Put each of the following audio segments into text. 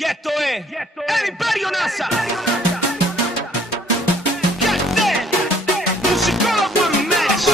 Y esto es el Imperio NASA. Get that. Musicólogo en Mex.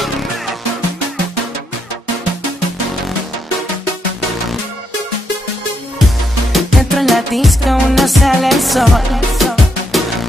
Entro en la disco, no sale el sol.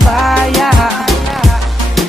Vaya,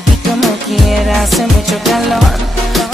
y como quiera, hace mucho calor.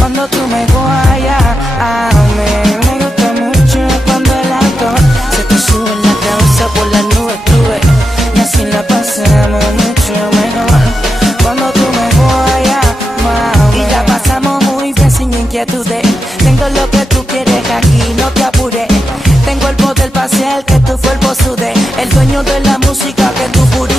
Cuando tú me guayas,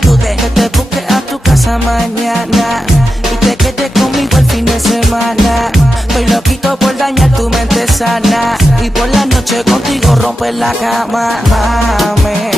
dudes. Que te busque a tu casa mañana y te quedes conmigo el fin de semana. Estoy loquito por dañar tu mente sana y por la noche contigo romper la cama, mami.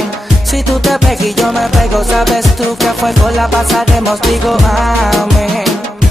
Si tú te pegas y yo me pego, sabes tú que a fuego la pasaremos, digo, mami.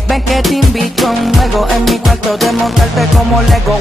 Ven que te invito a un juego en mi cuarto de montarte como Lego.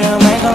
Mejor.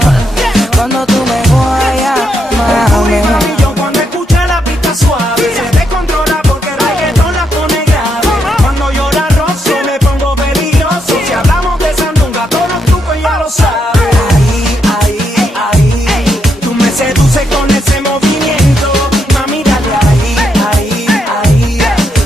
Cuando tú me guayas, mami. Mami, yo cuando escuché la pista suave Se descontrola porque el reggaetón la pone grave. Cuando llora rosso me pongo peligroso. Si hablamos de sandunga todos los trucos ya lo sabes Ahí, ahí, ahí. Tú me seduces con ese movimiento. Mami, dale ahí, ahí, ahí.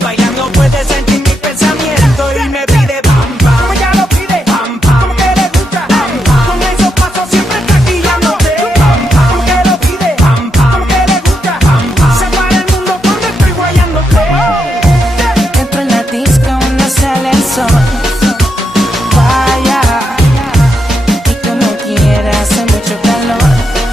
Bailando puedes sentir mis pensamientos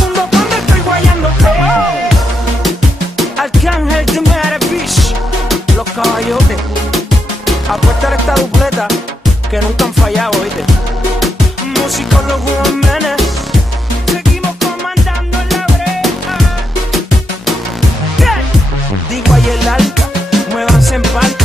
mundo cuando estoy guayándote. Arcángel de Beach Los caballotes. Apuesta esta dupleta Que nunca han fallado, en pan